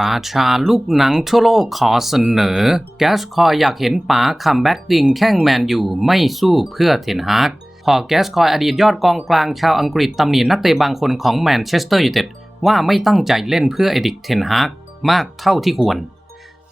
ราชาลูกหนังทั่วโลกขอเสนอ แกสคอยอยากเห็นป๋าคัมแบ็กติงแข้งแมนอยู่ไม่สู้เพื่อเทนฮากพอแกสคอยอดีตยอดกองกลางชาวอังกฤษตำหนินักเตะบางคนของแมนเชสเตอร์ยูไนเต็ดว่าไม่ตั้งใจเล่นเพื่อเอดิกเทนฮากมากเท่าที่ควร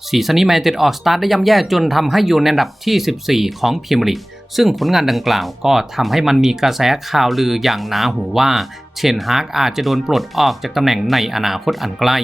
สีซันนี้แมนเต็ดออกสตาร์ทได้ย่ำแย่จนทำให้อยู่ในอันดับที่ 14 ของพรีเมียร์ลีกซึ่งผลงานดังกล่าวก็ทำให้มันมีกระแสข่าวลืออย่างหนาหูว่าเทนฮากอาจจะโดนปลดออกจากตำแหน่งในอนาคตอันใกล้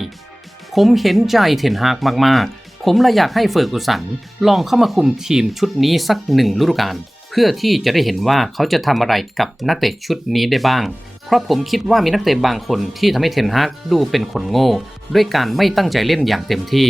ผมเห็นใจเทนฮากมากๆ ผมเลยอยากให้เฟอร์กุสันลองเข้ามาคุมทีมชุดนี้สักหนึ่งฤดูกาลเพื่อที่จะได้เห็นว่าเขาจะทำอะไรกับนักเตะชุดนี้ได้บ้าง เพราะผมคิดว่ามีนักเตะบางคนที่ทำให้เทนฮากดูเป็นคนโง่ ด้วยการไม่ตั้งใจเล่นอย่างเต็มที่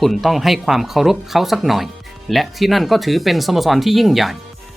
คุณต้องให้ความเคารพเขาสักหน่อย และที่นั่นก็ถือเป็นสโมสรที่ยิ่งใหญ่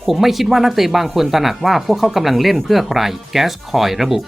ผมไม่คิดว่านักเตะบางคนตระหนักว่าพวกเขากำลังเล่นเพื่อใคร แกสคอยระบุ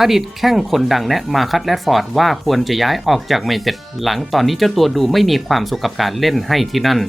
อดีตแข้งคนดังแนะมาคัตแรดฟอร์ดว่าควรจะย้ายออกจากแมนเชสเตอร์หลังตอนนี้เจ้าตัวดูไม่มีความสุขกับการเล่นให้ที่นั่น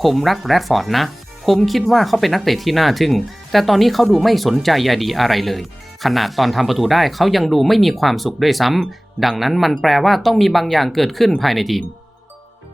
ผมรักแรดฟอร์ดนะ ผมคิดว่าเขาเป็นนักเตะที่น่าทึ่ง แต่ตอนนี้เขาดูไม่สนใจใยดีอะไรเลย ขนาดตอนทำประตูได้เขายังดูไม่มีความสุขด้วยซ้ำดังนั้นมันแปลว่าต้องมีบางอย่างเกิดขึ้นภายในทีม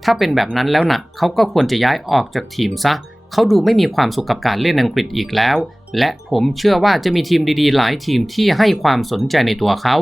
ถ้าเป็นแบบนั้นแล้วนะเขาก็ควรจะย้ายออกจากทีมซะเขาดูไม่มีความสุขกับการเล่นอังกฤษอีกแล้ว และผมเชื่อว่าจะมีทีมดีๆ หลายทีมที่ให้ความสนใจในตัวเขา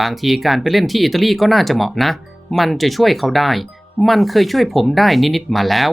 บางทีการไปเล่นที่อิตาลีก็น่าจะเหมาะนะ มันจะช่วยเขาได้ มันเคยช่วยผมได้นิดๆมาแล้ว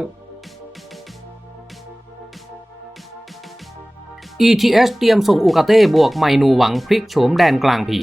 ETS เตรียมส่งอูกาเต้บวกไมนูหวังพลิกโฉมแดนกลางผี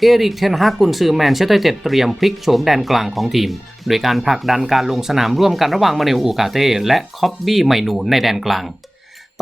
เอริกเทนฮากกุนซือแมนเชสเตอร์เต็ดเตรียมพลิกโฉมแดนกลางของทีม โดยการผลักดันการลงสนามร่วมกันระหว่างมาเนลอูกาเต้และคอบบี้ไมนูในแดนกลาง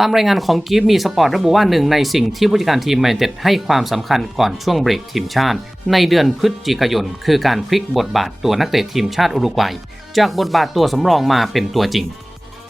ตามรายงานของกีฟมีสปอร์ตระบุว่าหนึ่งในสิ่งที่ผู้จัดการทีมแมนเต็ดให้ความสำคัญก่อนช่วงเบรกทีมชาติ ในเดือนพฤศจิกายน คือการพลิกบทบาทตัวนักเตะทีมชาติอุรุกวัย จากบทบาทตัวสำรองมาเป็นตัวจริง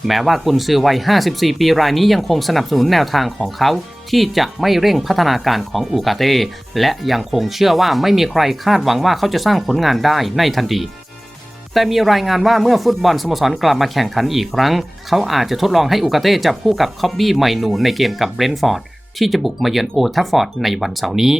แม้ว่ากุนซือวัย 54 ปีรายนี้ยังคงสนับสนุนแนวทางของเขาที่จะไม่เร่งพัฒนาการของอูกาเต้และยังคงเชื่อว่าไม่มีใครคาดหวังว่าเขาจะสร้างผลงานได้ในทันที แต่มีรายงานว่าเมื่อฟุตบอลสโมสรกลับมาแข่งขันอีกครั้ง เขาอาจจะทดลองให้อูกาเต้จับคู่กับคอบบี้ไมนูในเกมกับเบรนท์ฟอร์ดที่จะบุกมาเยือนโอทัฟฟอร์ดในวันเสาร์นี้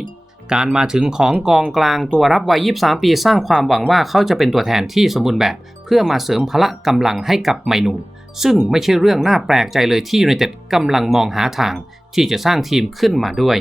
การมาถึงของกองกลางตัวรับวัย 23 ปีสร้างความหวังว่าเขาจะเป็นตัวแทนที่สมบูรณ์แบบ เพื่อมาเสริมพละกำลังให้กับไมนู ซึ่งไม่ใช่เรื่องน่าแปลกใจเลยที่ยูไนเต็ดกำลังมองหาทาง ที่จะสร้างทีมขึ้นมาด้วย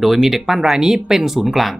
โดยมีเด็กปั้นรายนี้เป็นศูนย์กลาง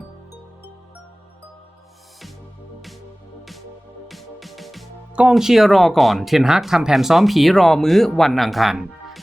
กองเชียร์รอก่อนเทนฮากทำแผนซ้อมผีรอมื้อวันอังคาร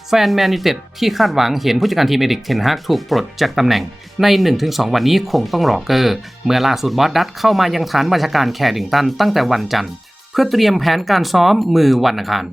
แฟนแมนยูเต็ดที่คาดหวังเห็นผู้จัดการทีมเอดิกเทนฮากถูกปลดจากตำแหน่งใน 1-2 วันนี้คงต้องรอเกอร์ เมื่อล่าสุดบอสดัตเข้ามายังฐานบัญชาการแคดิงตันตั้งแต่วันจันทร์ เพื่อเตรียมแผนการซ้อมมือวันอังคาร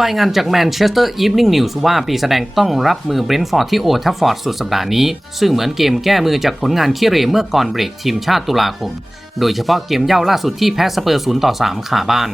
รายงานจากแมนเชสเตอร์อีฟนิ่งนิวส์ว่าปีแสดงต้องรับมือเบรนท์ฟอร์ดที่โอทัฟฟอร์ดสุดสัปดาห์นี้ ซึ่งเหมือนเกมแก้มือจากผลงานขี้เหรเมื่อก่อนเบรกทีมชาติตุลาคม โดยเฉพาะเกมเย่าล่าสุดที่แพ้สเปอร์0ต่อ3ขาบ้าน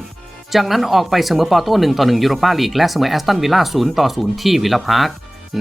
จากนั้นออกไปเสมอปอร์โต้1ต่อ1ยูโรปาลีกและเสมอแอสตันวิลล่า0ต่อ0ที่วิลล่าพาร์ค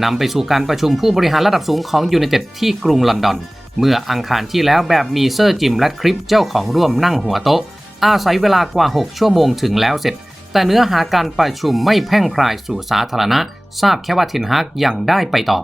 นำไปสู่การประชุมผู้บริหารระดับสูงของยูไนเต็ดที่กรุงลอนดอน เมื่ออังคารที่แล้วแบบมีเซอร์จิมและคลิปเจ้าของร่วมนั่งหัวโต๊ะ อาศัยเวลากว่า 6 ชั่วโมงถึงแล้วเสร็จ แต่เนื้อหาการประชุมไม่แพ่งพรายสู่สาธารณะ ทราบแค่ว่าเทนฮากยังได้ไปต่อ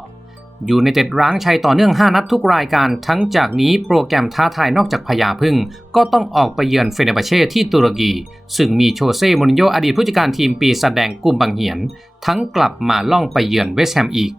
ยูไนเต็ดร้างชัยต่อเนื่อง 5 นัดทุกรายการ ทั้งจากนี้โปรแกรมท้าทายนอกจากพยาพึ่ง ก็ต้องออกไปเยือนเฟเนบาเช่ที่ตุรกี ซึ่งมีโชเซ่โมรินโญ่อดีตผู้จัดการทีมปีแสดงกุมบังเหียน ทั้งกลับมาล่องไปเยือนเวสต์แฮมอีก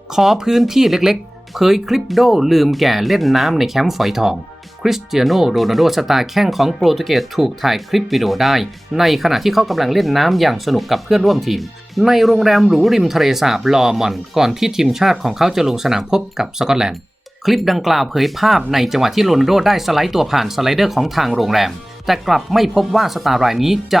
ขอพื้นที่เล็กๆเผยคลิปโดลืมแก่เล่นน้ำในแคมป์ฝอยทอง คริสเตียโนโรนัลโดสตาร์แข้งของโปรตุเกสถูกถ่ายคลิปวิดีโอได้ ในขณะที่เขากำลังเล่นน้ำอย่างสนุกกับเพื่อนร่วมทีม ในโรงแรมหรูริมทะเลสาบลอมอน ก่อนที่ทีมชาติของเขาจะลงสนามพบกับสกอตแลนด์ คลิปดังกล่าวเผยภาพในจังหวะที่โรนัลโดได้สไลด์ตัวผ่านสไลเดอร์ของทางโรงแรม แต่กลับไม่พบว่าสตาร์รายนี้จะ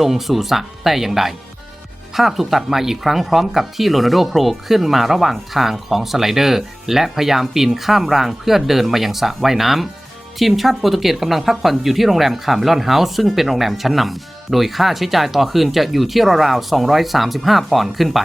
ลงสู่สระแต่อย่างใดภาพถูกตัดมาอีกครั้งพร้อมกับที่โรนัลโดโผล่ขึ้นมาระหว่างทางของสไลเดอร์ และพยายามปีนข้ามรางเพื่อเดินมายังสระว่ายน้ำ ทีมชาติโปรตุเกสกำลังพักผ่อนอยู่ที่โรงแรมคาร์เมลอนเฮาส์ซึ่งเป็นโรงแรมชั้นนำโดยค่าใช้จ่ายต่อคืนจะอยู่ที่ราวๆ235 ปอนด์ขึ้นไป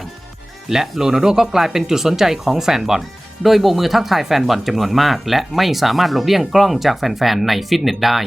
และโรนัลโดก็กลายเป็นจุดสนใจของแฟนบอล โดยโบกมือทักทายแฟนบอลจำนวนมาก และไม่สามารถหลบเลี่ยงกล้องจากแฟนๆในฟิตเนสได้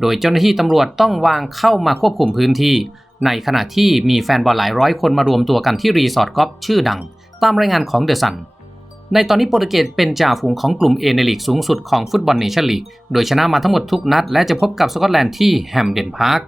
โดยเจ้าหน้าที่ตำรวจต้องวางเข้ามาควบคุมพื้นที่ ในขณะที่มีแฟนบอลหลายร้อยคนมารวมตัวกันที่รีสอร์ทกอล์ฟชื่อดัง ตามรายงานของเดอะซัน ในตอนนี้โปรตุเกสเป็นจ่าฝูงของกลุ่ม A ในลีกสูงสุดของฟุตบอลเนชั่นลีก โดยชนะมาทั้งหมดทุกนัด และจะพบกับสกอตแลนด์ที่แฮมเดนพาร์ค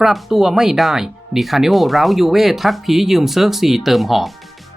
ปรับตัวไม่ได้ดิคาเนโอร้ายูเว่ทักผียืมเซิร์กซีเติมหอก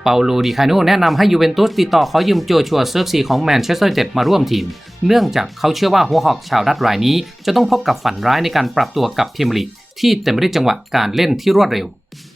เปาโลดิคาโนแนะนำให้ยูเวนตุสติดต่อขอยืมโจชัวเซิร์กซีของแมนเชสเตอร์เจ็ดมาร่วมทีม เนื่องจากเขาเชื่อว่าหัวหอกชาวดัตรายนี้ จะต้องพบกับฝันร้ายในการปรับตัวกับพรีเมียร์ลีกที่เต็มไปด้วยจังหวะการเล่นที่รวดเร็ว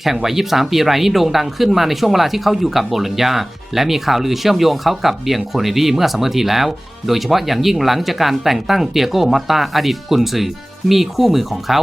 แข่งวัย 23 ปีรายนี้โด่งดังขึ้นมาในช่วงเวลาที่เขาอยู่กับโบโลญญา และมีข่าวลือเชื่อมโยงเขากับเบียงโคเนดีเมื่อสัมเมอร์ที่แล้ว โดยเฉพาะอย่างยิ่งหลังจากการแต่งตั้งเตียโกมาตาอดีตกุนซือ มีคู่มือของเขา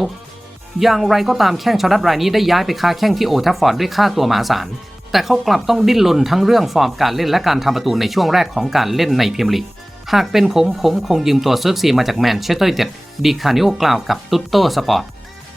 อย่างไรก็ตามแข้งชาวดัตรายนี้ได้ย้ายไปค้าแข้งที่โอทัฟฟอร์ดด้วยค่าตัวมหาศาล แต่เขากลับต้องดิ้นรนทั้งเรื่องฟอร์มการเล่นและการทำประตูในช่วงแรกของการเล่นในพรีเมียร์ลีก หากเป็นผมผมคงยืมตัวเซิร์ฟซีมาจากแมนเชสเตอร์ยูไนเต็ดดิคานิโอกล่าวกับตุตโตสปอร์ต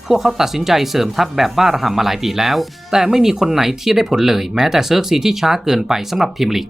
พวกเขาตัดสินใจเสริมทัพแบบบ้าระห่ำมาหลายปีแล้ว แต่ไม่มีคนไหนที่ได้ผลเลย แม้แต่เซิร์ฟซีที่ช้าเกินไปสำหรับพรีเมียร์ลีก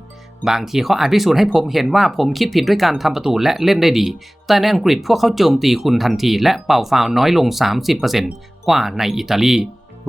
บางทีเขาอาจพิสูจน์ให้ผมเห็นว่าผมคิดผิดด้วยการทำประตูและเล่นได้ดี แต่ในอังกฤษพวกเขาโจมตีคุณทันที และเป่าฟาวน้อยลง 30%กว่าในอิตาลี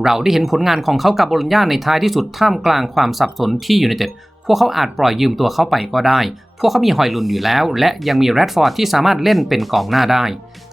เราได้เห็นผลงานของเขากับโบโลญญาในท้ายที่สุดท่ามกลางความสับสนที่ยูไนเต็ดพวกเขาอาจปล่อยยืมตัวเขาไปก็ได้ พวกเขามีหอยลุนอยู่แล้ว และยังมีแรดฟอร์ดที่สามารถเล่นเป็นกองหน้าได้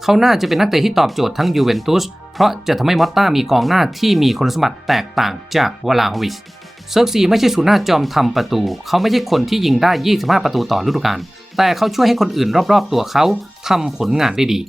เขาน่าจะเป็นนักเตะที่ตอบโจทย์ทั้งยูเวนตุส เพราะจะทำให้มอตตามีกองหน้าที่มีคุณสมบัติแตกต่างจากวลาฮวิชเซิร์กซีไม่ใช่ศูนย์หน้าจอมทำประตู เขาไม่ใช่คนที่ยิงได้ 25 ประตูต่อฤดูกาล แต่เขาช่วยให้คนอื่นรอบๆ ตัวเขาทำผลงานได้ดี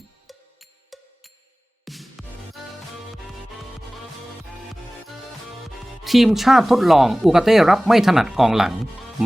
ทีมชาติทดลองอูกาเต้รับไม่ถนัดกองหลัง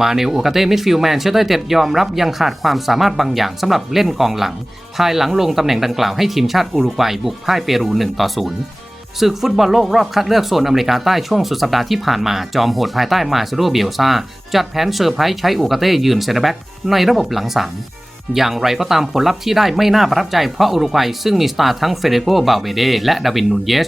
มาเนลอูกาเต้มิดฟิลด์แมนเชสเตอร์เต็ดยอมรับยังขาดความสามารถบางอย่างสำหรับเล่นกองหลัง ภายหลังลงตำแหน่งดังกล่าวให้ทีมชาติอุรุกวัยบุกพ่ายเปรู1ต่อ0ศึกฟุตบอลโลกรอบคัดเลือกโซนอเมริกาใต้ช่วงสุดสัปดาห์ที่ผ่านมา จอมโหดภายใต้มาซิโรเบลซาจัดแผนเซอร์ไพรส์ใช้อูกาเต้ยืนเซนเตอร์แบ็กในระบบหลัง3อย่างไรก็ตามผลลัพธ์ที่ได้ไม่น่าประทับใจเพราะอุรุกวัยซึ่งมีสตาร์ทั้งเฟเดโกบาเวเดและดาวินนูนเยส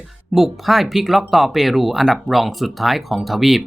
บุกพ่ายพลิกล็อกต่อเปรูอันดับรองสุดท้ายของทวีป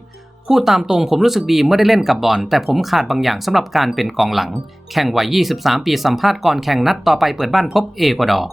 พูดตามตรงผมรู้สึกดีเมื่อได้เล่นกับบอลแต่ผมขาดบางอย่างสำหรับการเป็นกองหลัง แข่งวัย 23 ปีสัมภาษณ์ก่อนแข่งนัดต่อไปเปิดบ้านพบเอกวาดอร์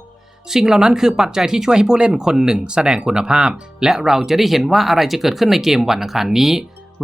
สิ่งเหล่านั้นคือปัจจัยที่ช่วยให้ผู้เล่นคนหนึ่ง แสดงคุณภาพ และเราจะได้เห็นว่าอะไรจะเกิดขึ้นในเกมวันอังคารนี้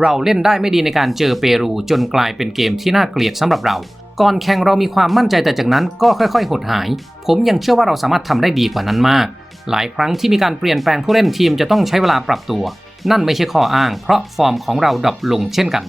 เราเล่นได้ไม่ดีในการเจอเปรู จนกลายเป็นเกมที่น่าเกลียดสำหรับเรา ก่อนแข่งเรามีความมั่นใจแต่จากนั้นก็ค่อยๆ หดหาย ผมยังเชื่อว่าเราสามารถทำได้ดีกว่านั้นมาก หลายครั้งที่มีการเปลี่ยนแปลงผู้เล่นทีมจะต้องใช้เวลาปรับตัว นั่นไม่ใช่ข้ออ้าง เพราะฟอร์มของเราดรอปลงเช่นกัน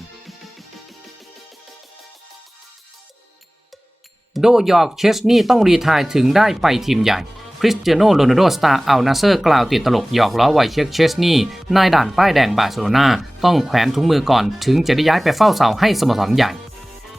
โดยอร์กเชสนี่ต้องรีไทายถึงได้ไปทีมใหญ่คริสเตียโนโรนัลโดสตาร์อัลนาเซอร์กล่าวติดตลกหยอกล้อไวเช็คเชสนี่นายด่านป้ายแดงบาร์เซโลนาต้องแขวนถุงมือก่อนถึงจะได้ย้ายไปเฝ้าเสาให้สโมสรใหญ่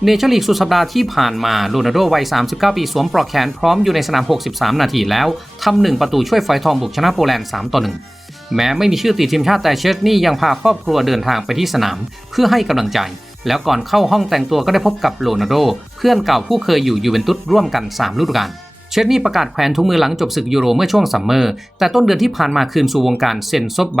เนชั่นลีกสุดสัปดาห์ที่ผ่านมาโรนัลโดวัย 39 ปีสวมปลอกแขนพร้อมอยู่ในสนาม 63 นาทีแล้ว ทำหนึ่งประตูช่วยไฟทองบุกชนะโปแลนด์ 3 ต่อ 1 แม้ไม่มีชื่อติดทีมชาติแต่เชสนี่ยังพาครอบครัวเดินทางไปที่สนาม เพื่อให้กำลังใจ แล้วก่อนเข้าห้องแต่งตัวก็ได้พบกับโรนัลโด เพื่อนเก่าผู้เคยอยู่ยูเวนตุสร่วมกัน 3 ฤดูกาลเชสนี่ประกาศแขวนถุงมือหลังจบศึกยูโรเมื่อช่วงซัมเมอร์ แต่ต้นเดือนที่ผ่านมาคืนสู่วงการเซ็นซบบ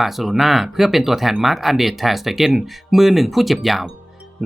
าร์เซโลนาเพื่อเป็นตัวแทนมาร์กอันเดร์แทสเตเกนมือหนึ่งผู้เจ็บยาว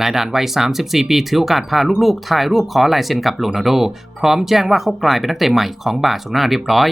นายด่านวัย 34 ปี ถือโอกาสพาลูกๆ ถ่ายรูปขอลายเซ็นกับโรนัลโด พร้อมแจ้งว่าเขากลายเป็นนักเตะใหม่ของบาร์เซโลนาเรียบร้อย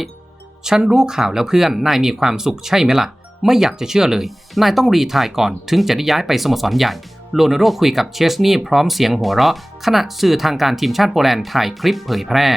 ฉันรู้ข่าวแล้วเพื่อน นายมีความสุขใช่ไหมล่ะ ไม่อยากจะเชื่อเลย นายต้องรีทายก่อนถึงจะได้ย้ายไปสโมสรใหญ่โรนัลโดคุยกับเชสนี่พร้อมเสียงหัวเราะ ขณะสื่อทางการทีมชาติโปแลนด์ถ่ายคลิปเผยแพร่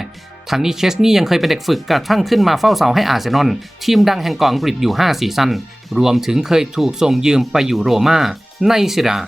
ทั้งนี้เชสนี่ยังเคยเป็นเด็กฝึกกระทั่งขึ้นมาเฝ้าเสาให้อาร์เซนอลทีมดังแห่งกาะอังกฤษอยู่ 5 ซีซั่น รวมถึงเคยถูกส่งยืมไปอยู่โรม่าในซิรา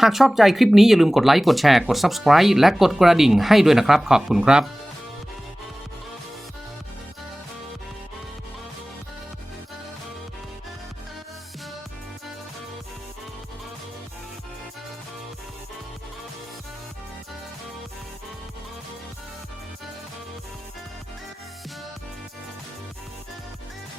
หากชอบใจคลิปนี้อย่าลืมกดไลค์ กดแชร์ กด Subscribe และกดกระดิ่งให้ด้วยนะครับ ขอบคุณครับ